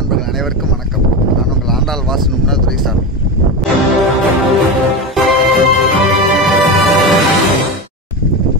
நண்பர்கள் அனைவருக்கும் வணக்கம். நான் உங்கள் ஆண்டாள் வாசனும்னா துரைசாமி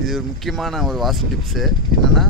இது ஒரு முக்கியமான ஒரு வாசல் டிப்ஸு என்னென்னா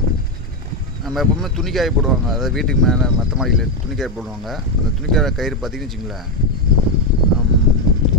நம்ம எப்பவுமே துணிக்காய போடுவாங்க. அதாவது வீட்டுக்கு மேலே மற்ற மாடியில் துணிக்காய போடுவாங்க. அந்த துணிக்காய கயிறு பார்த்தீங்கன்னு வச்சுங்களேன்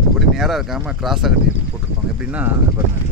இப்படி நேராக இருக்காமல் கிராஸாக கட்டி போட்டிருப்பாங்க. எப்படின்னா பாருங்கள்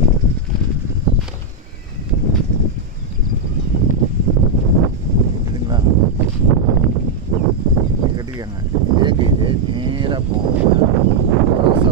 இப்படி கட்டிருக்காங்க நேராக போகும்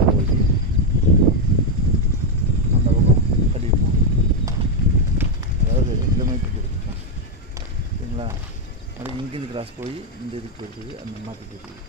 போய் அந்த பக்கம் கட்டியிருப்போம் அதாவது இந்த மாதிரி கட்டியிருப்போம் சரிங்களா அது இங்கேருந்து கிராஸ் போய் இந்த இதுக்கு இருக்குது அந்த மாதிரி இருக்குது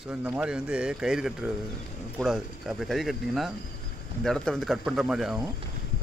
ஸோ இந்த மாதிரி வந்து கயிறு கட்டுற கூடாது அப்படி கயிறு கட்டினீங்கன்னா இந்த இடத்த வந்து கட் பண்ணுற மாதிரி ஆகும்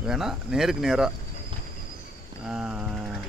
வேணால் நேருக்கு நேராக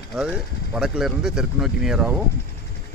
அதாவது வடக்கில் இருந்து தெற்கு நோக்கி நேராகவும்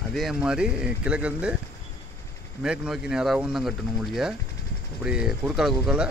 அதே மாதிரி கிழக்குலேருந்து மேற்கு நோக்கி நேராகவும் தான் கட்டணும் ஒழிய. இப்படி குறுக்கால குறுக்கால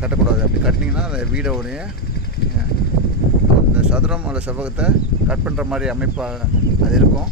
கட்டக்கூடாது. அப்படி கட்டினீங்கன்னா அந்த வீடோடைய அந்த சதுரம் அல்ல செவ்வகத்தை கட் பண்ணுற மாதிரி அமைப்பாக அது இருக்கும்.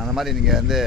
அந்த மாதிரி நீங்கள் வந்து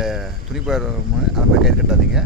துணி போயிடுற அந்த மாதிரி கயிறு கட்டாதீங்க.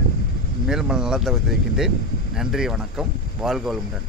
மேலும் நல்லா தவிர்த்து வைக்கின்றேன் நன்றி வணக்கம். வாழ்க வளமுடன்.